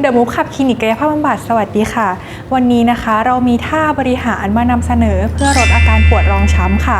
เดอะมูฟขับคลินิกกายภาพบำบัดสวัสดีค่ะ วันนี้นะคะเรามีท่าบริหารมานำเสนอเพื่อลดอาการปวดรองช้ำค่ะ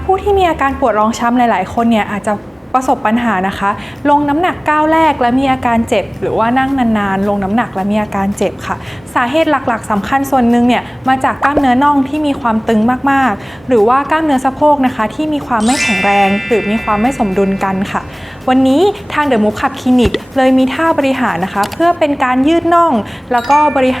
ผู้ที่มีอาการปวดรองช้ำหลาย ๆ คนเนี่ยอาจจะ ประสบปัญหานะคะ ลงน้ำหนักก้าวแรกและมีอาการเจ็บ หรือว่านั่งนานๆ ลงน้ำหนักและมีอาการเจ็บค่ะ สาเหตุหลักๆสำคัญส่วนหนึ่งเนี่ยมาจากกล้ามเนื้อน่องที่มีความตึงมากๆ หรือว่ากล้ามเนื้อสะโพกนะคะ ที่มีความไม่แข็งแรง หรือมีความไม่สมดุลกันค่ะ วันนี้ทางเดอะมูฟขับคลินิกเลยมีท่าบริหารนะคะ เพื่อเป็นการยืดน่อง แล้วก็บริห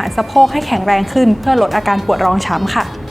ารสะโพกให้แข็งแรงขึ้น เพื่อลดอาการปวดรองช้ำค่ะ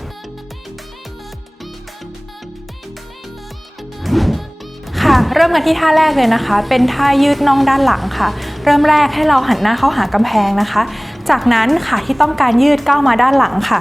เริ่มกันที่ท่าแรกเลยนะคะ เป็นท่ายืดน่องด้านหลังค่ะ เริ่มแรกให้เราหันหน้าเข้าหากำแพงนะคะ จากนั้นขาที่ต้องการยืดก้าวมาด้านหลังค่ะ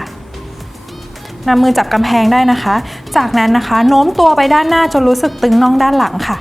นำมือจับกำแพงได้นะคะ จากนั้นนะคะโน้มตัวไปด้านหน้าจนรู้สึกตึงน่องด้านหลังค่ะ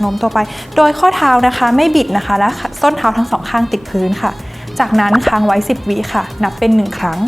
โน้มตัวไป โดยข้อเท้านะคะไม่บิดนะคะ และส้นเท้าทั้งสองข้างติดพื้นค่ะ จากนั้นค้างไว้ 10 วิค่ะ นับเป็น 1 ครั้ง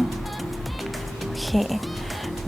โอเค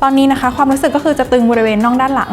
ตอนนี้นะคะความรู้สึกก็คือจะตึงบริเวณน่องด้านหลัง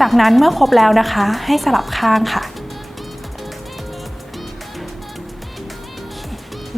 จากนั้นเมื่อครบแล้วนะคะ ให้สลับข้างค่ะ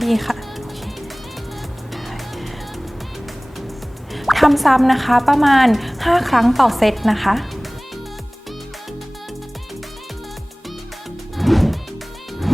ดีค่ะทำซ้ำนะคะประมาณ 5 ครั้งต่อเซตนะคะ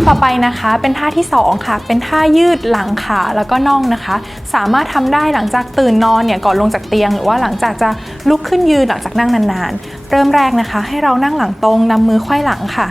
ต่อไปนะคะเป็นท่าที่ 2 ค่ะ เป็นท่ายืดหลังขาแล้วก็น่องนะคะ สามารถทำได้หลังจากตื่นนอนเนี่ยก่อนลงจากเตียง หรือว่าหลังจากจะลุกขึ้นยืนหลังจากนั่งนานๆ เริ่มแรกนะคะ ให้เรานั่งหลังตรงนำมือไขว้หลังค่ะ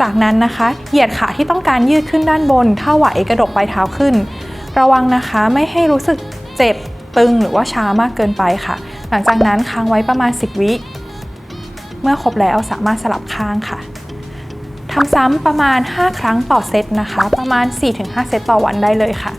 จากนั้นนะคะ เหยียดขาที่ต้องการยืดขึ้นด้านบน ถ้าไหวกระดกปลายเท้าขึ้น ระวังนะคะไม่ให้รู้สึกเจ็บตึงหรือว่าช้ามากเกินไปค่ะ หลังจากนั้นค้างไว้ประมาณ 10 วิ เมื่อครบแล้วสามารถสลับข้างค่ะ ทำซ้ำประมาณ 5 ครั้งต่อเซตนะคะ ประมาณ 4-5 เซตต่อวันได้เลยค่ะ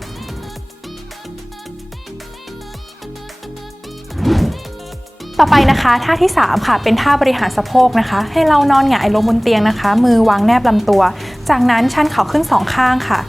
ต่อไปนะคะท่าที่ 3 ค่ะ เป็นท่าบริหารสะโพกนะคะ ให้เรานอนหงายลงบนเตียงนะคะ มือวางแนบลำตัว จากนั้นชันเข่าขึ้นสองข้างค่ะ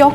ยก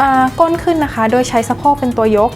อ่าก้นขึ้นนะคะ โดยใช้สะโพกเป็นตัวยก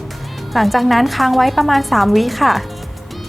หลังจากนั้นค้างไว้ประมาณ 3 วิค่ะ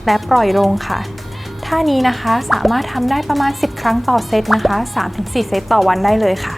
และปล่อยลงค่ะ ท่านี้นะคะ สามารถทำได้ประมาณ 10 ครั้งต่อเซตนะคะ 3-4 เซตต่อวันได้เลยค่ะ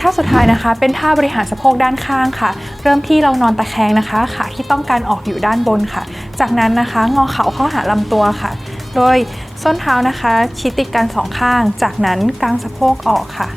ท่าสุดท้ายนะคะเป็นท่าบริหารสะโพกด้านข้างค่ะ เริ่มที่เรานอนตะแคงนะคะ ขาที่ต้องการออกอยู่ด้านบนค่ะ จากนั้นนะคะงอเข่าเข้าหาลำตัวค่ะ โดยส้นเท้านะคะ ชิดติดกันสองข้าง จากนั้นกางสะโพกออกค่ะ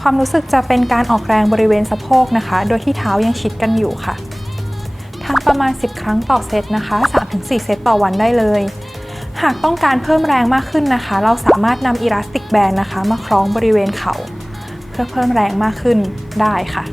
ความรู้สึกจะเป็นการออกแรงบริเวณสะโพกนะคะ โดยที่เท้ายังชิดกันอยู่ค่ะ ทำประมาณ 10 ครั้งต่อเซตนะคะ 3-4 เซตต่อวันได้เลย หากต้องการเพิ่มแรงมากขึ้นนะคะ เราสามารถนำอีลาสติกแบนนะคะ มาคล้องบริเวณเขา่าเพื่อเพิ่มแรงมากขึ้นได้ค่ะ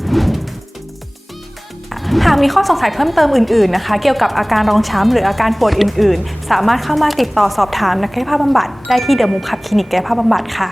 หากมีข้อสงสัยเพิ่มเติมอื่นๆนะคะ เกี่ยวกับอาการรองช้ำหรืออาการปวดอื่นๆ สามารถเข้ามาติดต่อสอบถามนักกายภาพบำบัดได้ที่เดอะมูฟขับคลินิกกายภาพบำบัดค่ะ